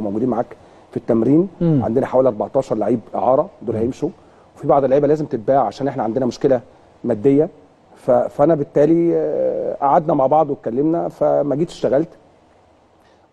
موجودين معاك في التمرين. مم. عندنا حوالي 14 لعيب إعارة دول هيمشوا. وفي بعض اللعيبة لازم تتباع عشان إحنا عندنا مشكلة مادية. ف... فأنا بالتالي آه، قعدنا مع بعض واتكلمنا فما جيت اشتغلت.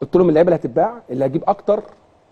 قلت لهم اللعيبة اللي هتتباع اللي هجيب أكتر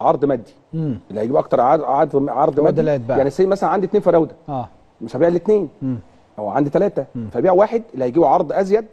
عرض مادي. امم اللي هيجيب أكتر عرض عرض, مادي. يعني سي مثلا عندي اثنين فراودة. آه. مش هبيع الاثنين مم. أو عندي ثلاثة فبيع واحد اللي هيجيبه عرض أزيد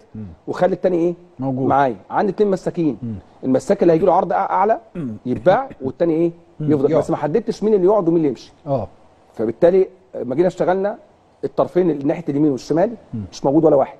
وخلي الثاني إيه؟ موجود. معايا. عندي اثنين مساكين. المساك اللي هيجي له عرض أعلى يتباع والثاني إيه؟ يفضل. بس ما حددتش مين اللي يقعد ومين اللي يمشي. آه. فبالتالي لما جينا اشتغلنا الطرفين اللي ناحية اليمين والشمال مش موجود ولا واحد.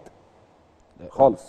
خالص.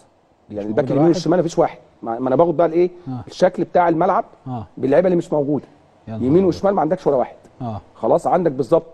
يعني الباك اليمين؟ والشمال مفيش واحد. ما أنا باخد بقى الإيه؟ آه. الشكل بتاع الملعب آه. باللعيبة اللي مش موجودة. يمين. وشمال ما عندكش ولا واحد. آه. خلاص عندك بالظبط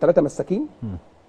ثلاثة مساكين.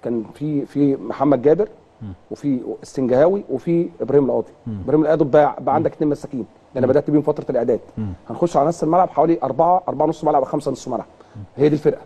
كان في في محمد جابر وفي السنجهاوي وفي إبراهيم القاضي. إبراهيم القاضي باع بقى عندك اثنين مساكين. أنا بدأت بيهم فترة الإعداد. هنخش على نص الملعب حوالي أربعة أربعة نص ملعب خمسة نص ملعب. هي دي الفرقة.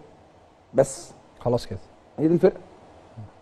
بس. خلاص كده. هي دي الفرقة.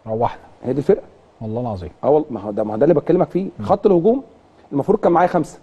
روحنا. هي دي الفرقة. والله العظيم. آه والله ما هو ده ما هو ده اللي بكلمك فيه. خط الهجوم المفروض كان معايا خمسة.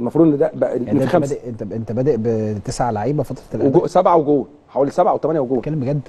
المفروض إن ده بقى يعني أنت خمسة. بادئ أنت أنت بادئ بتسع لعيبة فترة الإعداد؟ وجو سبعة وجول. حوالي سبعة أو ثمانيه وجول. بتكلم بجد؟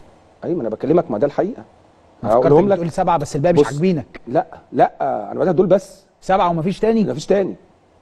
أيوه أنا بكلمك ما ده الحقيقة. هقولهم لك. بتقول سبعة بس الباقي مش. عاجبينك. لا لا أنا بدأت دول بس. سبعة ومفيش تاني؟ مفيش تاني.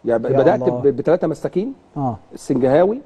يعني بدأت. بثلاثة مساكين آه. السنجهاوي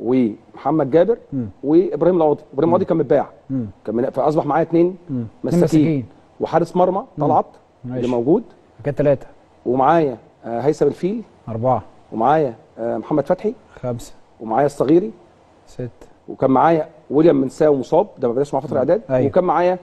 ومحمد جابر مم. وإبراهيم القاضي إبراهيم القاضي كان متباع. كان من... فأصبح معايا اثنين مساكين. وحارس مرمى طلعت. اللي موجود. كده ثلاثة ومعايا آه، هيثم الفيل. أربعة. ومعايا آه، محمد فتحي. خمسة. ومعايا الصغيري. ستة. وكان معايا ويليام منساو مصاب ده ما بدأش معاه فترة إعداد. أيوة. وكان معايا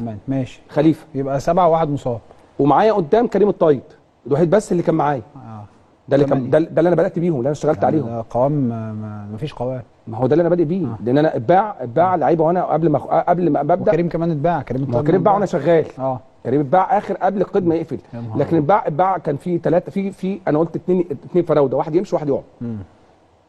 كمان ماشي. خليفة. يبقى سبعة وواحد مصاب. ومعايا قدام كريم الطيب الوحيد بس اللي كان معايا. آه. ده اللي كان. ده, ده اللي أنا بدأت بيهم اللي أنا اشتغلت يعني عليهم. قوام ما- مفيش قوام. ما هو ده اللي أنا بادئ بيه. لأن أنا اتباع اتباع لعيبة وأنا قبل ما قبل ما ببدا وكريم كمان اتباع. كريم ما كريم باع اتباع. وأنا شغال. آه. كريم اتباع آخر قبل القيد ما يقفل. لكن اتباع اتباع كان في ثلاثة في في أنا قلت اثنين اثنين فراوده واحد يمشي وواحد يقعد.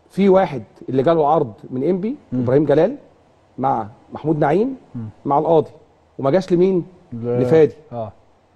في واحد اللي جاله عرض من إنبي إبراهيم جلال مع محمود نعيم مع القاضي. وما جاش لمين؟ ل- لفادي. آه.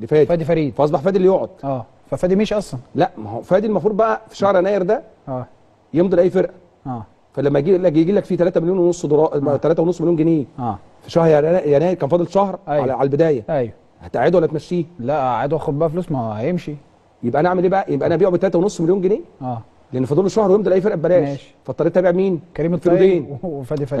لفادي. فادي فريد. فاصبح فادي اللي يقعد. آه. ففادي مشي أصلا. لا ما هو فادي المفروض بقى في شهر يناير ده آه. يمضي لأي فرقة. آه. فلما يجي لك يجي لك فيه 3 مليون ونص دولار 3 ونص مليون جنيه. آه. في شهر ينا- يناير كان فاضل شهر أيوة. على, على البداية. أيوه. هتقعده ولا تمشيه؟ لا قاعد وأخد بقى فلوس ما هو هيمشي. يبقى أنا أعمل إيه بقى؟ يبقى أنا أبيعه ب 3 ونص مليون جنيه؟ آه. لأن فاضل له شهر ويمضي لأي فرقة ببلاش. ماشي. فاضطريت أبيع مين؟ كريم الفرودين. الطيب وفادي فريد.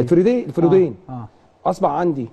الفرودين الفرودين. آه, آه. أصبح عندي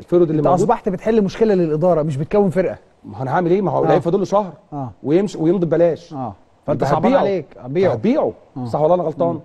الفرود اللي انت موجود أصبحت بتحل مشكلة للإدارة مش بتكون فرقة. ما أنا هعمل إيه؟ ما هو آه. فاضل له شهر آه. ويمشي ويمضي ببلاش. آه. فأنت صعبان. عليك. ابيعه هتبيعه. صح ولا أنا غلطان؟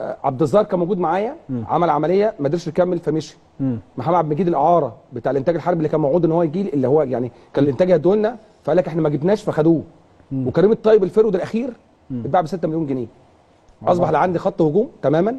آه عبد الزار كان موجود معايا عمل عملية ما قدرش يكمل فمشي. مم. محمد عبد المجيد الإعارة بتاع الإنتاج الحربي اللي كان موعود إن هو يجي اللي هو يعني كان الإنتاج هيدوه لنا فقال لك إحنا ما جبناش فخدوه. وكريم الطيب ال forward الأخير اتباع ب 6 مليون جنيه. أصبح لا عندي خط هجوم تماما.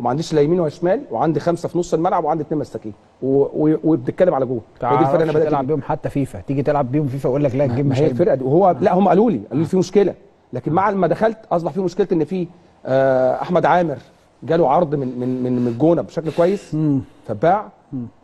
وما عنديش لا يمين ولا شمال وعندي خمسة في نص الملعب وعندي اثنين مساكين وبتتكلم على جول هي دي الفرقة أنا بدأت تلعب. بيهم حتى فيفا. تيجي تلعب بيهم فيفا يقول لك لا ال game مش هي. الفرقة دي. وهو لا هم قالوا لي قالوا لي في مشكلة. لكن مع ما دخلت أصبح في مشكلة إن في آه، أحمد عامر جاله عرض من من من من الجونة بشكل كويس مم. فاتباع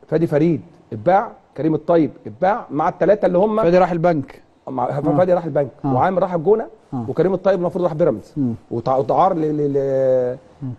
فادي فريد اتباع. كريم الطيب اتباع. مع الثلاثه اللي هم فادي راح البنك. مع فادي راح البنك. آه. وعامر راح الجونة. آه. وكريم الطيب المفروض راح بيراميدز. وتع- وتعار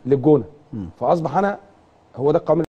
للجونة. فأصبح أنا هو ده القوام